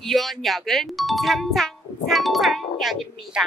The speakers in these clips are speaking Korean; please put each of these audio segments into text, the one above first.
이원역은 삼성 삼성역입니다.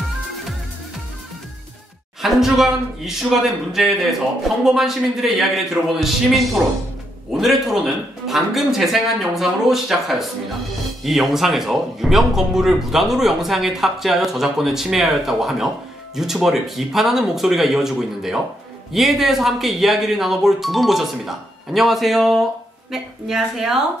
한 주간 이슈가 된 문제에 대해서 평범한 시민들의 이야기를 들어보는 시민 토론. 오늘의 토론은 방금 재생한 영상으로 시작하였습니다. 이 영상에서 유명 건물을 무단으로 영상에 탑재하여 저작권을 침해하였다고 하며 유튜버를 비판하는 목소리가 이어지고 있는데요. 이에 대해서 함께 이야기를 나눠볼 두 분 모셨습니다. 안녕하세요. 네, 안녕하세요.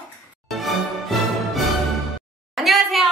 안녕하세요.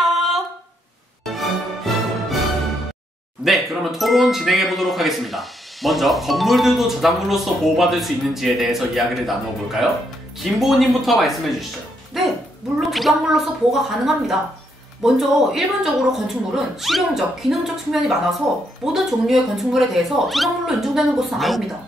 네, 그러면 토론 진행해 보도록 하겠습니다. 먼저 건물들도 저작물로서 보호받을 수 있는지에 대해서 이야기를 나눠볼까요? 김보호님부터 말씀해 주시죠. 네, 물론 저작물로서 보호가 가능합니다. 먼저 일반적으로 건축물은 실용적, 기능적 측면이 많아서 모든 종류의 건축물에 대해서 저작물로 인정되는 것은 아닙니다.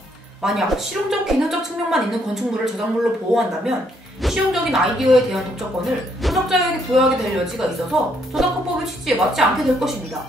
만약 실용적, 기능적 측면만 있는 건축물을 저작물로 보호한다면 실용적인 아이디어에 대한 독점권을 저작자에게 부여하게 될 여지가 있어서 저작권법의 취지에 맞지 않게 될 것입니다.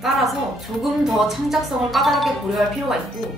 따라서 조금 더 창작성을 까다롭게 고려할 필요가 있고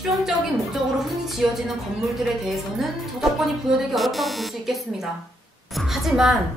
실용적인 목적으로 흔히 지어지는 건물들에 대해서는 저작권이 부여되기 어렵다고 볼 수 있겠습니다. 하지만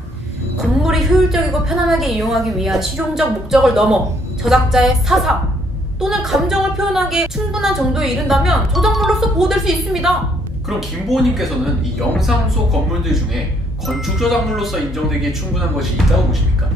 건물이 효율적이고 편안하게 이용하기 위한 실용적 목적을 넘어 저작자의 사상 또는 감정을 표현하기에 충분한 정도에 이른다면 저작물로서 보호될 수 있습니다. 그럼 김보호님께서는 이 영상 속 건물들 중에 건축 저작물로서 인정되기에 충분한 것이 있다고 보십니까?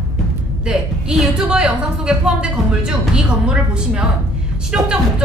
네, 이 유튜버의 영상 속에 포함된 건물 중 이 건물을 보시면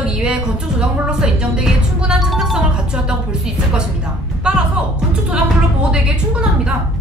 목적 이외의 건축 저작물로서 인정되기에 충분한 창작성을 갖추었다고 볼 수 있을 것입니다. 따라서 건축 저작물로 보호되기에 충분합니다.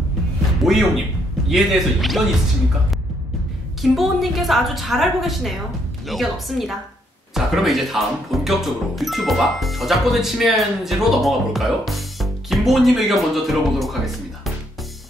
오이용님, 이에 대해서 이견 있으십니까? 김보훈님께서 아주 잘 알고 계시네요. 이견 없습니다. 자, 그러면 이제 다음 본격적으로 유튜버가 저작권을 침해하는지로 넘어가 볼까요? 김보호님 의견 먼저 들어보도록 하겠습니다.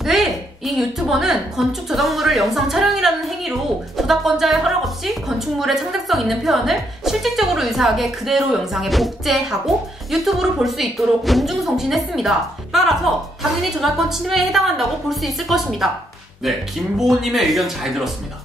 네, 이 유튜버는 건축 저작물을 영상 촬영이라는 행위로 저작권자의 허락 없이 건축물의 창작성 있는 표현을 실질적으로 유사하게 그대로 영상에 복제하고 유튜브로 볼 수 있도록 공중송신했습니다. 따라서 당연히 저작권 침해에 해당한다고 볼 수 있을 것입니다. 네, 김보호님의 의견 잘 들었습니다.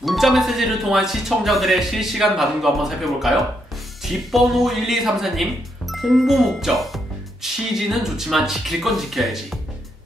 문자 메시지를 통한 시청자들의 실시간 반응도 한번 살펴볼까요? 뒷번호 1234님, 홍보 목적. 취지는 좋지만 지킬 건 지켜야지.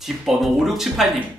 뒷번호 5678님,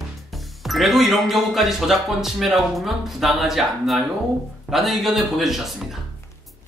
그래도 이런 경우까지 저작권 침해라고 보면 부당하지 않나요? 라는 의견을 보내주셨습니다.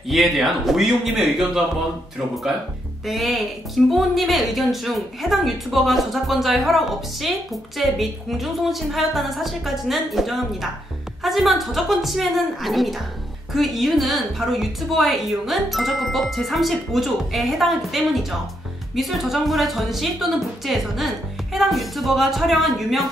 이에 대한 오이용님의 의견도 한번 들어볼까요? 네, 김보훈님의 의견 중 해당 유튜버가 저작권자의 허락 없이 복제 및 공중송신하였다는 사실까지는 인정합니다. 하지만 저작권 침해는 아닙니다. 그 이유는 바로 유튜버의 이용은 저작권법 제35조에 해당하기 때문이죠. 미술 저작물의 전시 또는 복제에서는 해당 유튜버가 촬영한 유명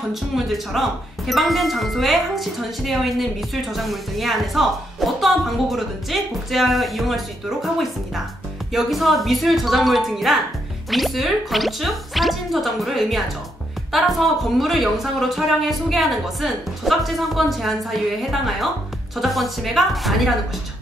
건축물들처럼 개방된 장소에 항시 전시되어 있는 미술 저작물 등에 한해서 어떠한 방법으로든지 복제하여 이용할 수 있도록 하고 있습니다. 여기서 미술 저작물 등이란 미술, 건축, 사진 저작물을 의미하죠. 따라서 건물을 영상으로 촬영해 소개하는 것은 저작지상권 제한 사유에 해당하여 저작권 침해가 아니라는 것이죠.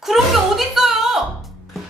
그런 게 어딨어요!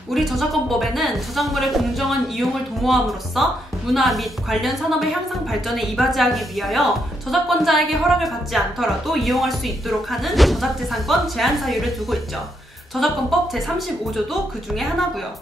우리 저작권법에는 저작물의 공정한 이용을 도모함으로써 문화 및 관련 산업의 향상 발전에 이바지하기 위하여 저작권자에게 허락을 받지 않더라도 이용할 수 있도록 하는 저작재산권 제한 사유를 두고 있죠. 저작권법 제35조도 그 중에 하나고요.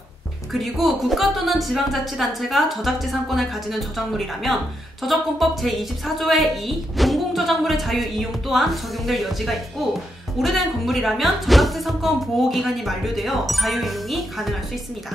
그리고 국가 또는 지방자치단체가 저작재산권을 가지는 저작물이라면 저작권법 제24조의 2 공공저작물의 자유 이용 또한 적용될 여지가 있고 오래된 건물이라면 저작재산권 보호기간이 만료되어 자유 이용이 가능할 수 있습니다.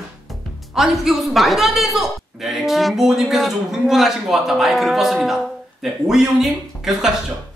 아니 그게 무슨 말도 안 되는 소... 네, 김보호님께서 좀 흥분하신 것 같다. 마이크를 껐습니다. 네, 오이용님 계속하시죠.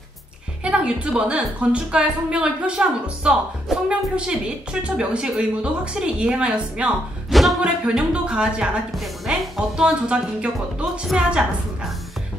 해당 유튜버는 건축가의 성명을 표시함으로써 성명 표시 및 출처 명시 의무도 확실히 이행하였으며 저작물의 변형도 가하지 않았기 때문에 어떠한 저작 인격권도 침해하지 않았습니다.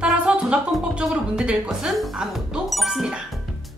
따라서 저작권법적으로 문제될 것은 아무것도 없습니다.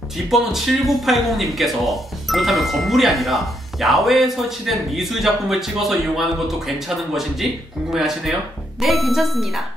뒷번호 7980님께서 그렇다면 건물이 아니라 야외에 설치된 미술 작품을 찍어서 이용하는 것도 괜찮은 것인지 궁금해하시네요? 네, 괜찮습니다.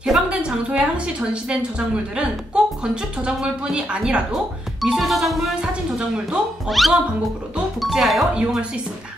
개방된 장소에 항시 전시된 저작물들은 꼭 건축 저작물뿐이 아니라도 미술 저작물, 사진 저작물도 어떠한 방법으로도 복제하여 이용할 수 있습니다.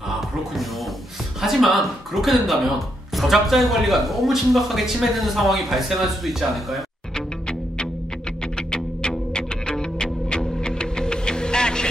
아 그렇군요. 하지만 그렇게 된다면 저작자의 관리가 너무 심각하게 침해되는 상황이 발생할 수도 있지 않을까요?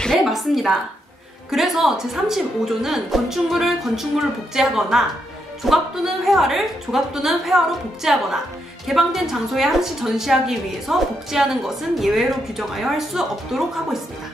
네 맞습니다. 그래서 제35조는 건축물을 건축물로 복제하거나 조각 또는 회화를 조각 또는 회화로 복제하거나 개방된 장소에 항시 전시하기 위해서 복제하는 것은 예외로 규정하여 할 수 없도록 하고 있습니다.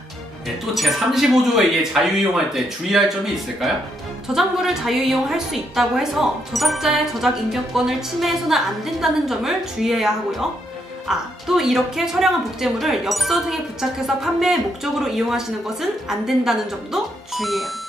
네, 또 제35조에 의해 자유이용할 때 주의할 점이 있을까요? 저작물을 자유이용할 수 있다고 해서 저작자의 저작 인격권을 침해해서는 안 된다는 점을 주의해야 하고요. 아, 또 이렇게 촬영한 복제물을 엽서 등에 부착해서 판매의 목적으로 이용하시는 것은 안 된다는 점도 주의해야 합니다.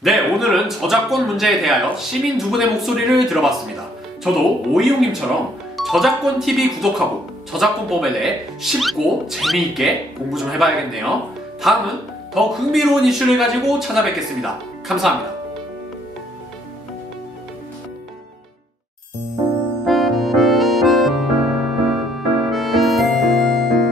네, 오늘은 저작권 문제에 대하여 시민 두 분의 목소리를 들어봤습니다. 저도 오이용님처럼 저작권 TV 구독하고 저작권법에 대해 쉽고 재미있게 공부 좀 해봐야겠네요. 다음은 더 흥미로운 이슈를 가지고 찾아뵙겠습니다. 감사합니다.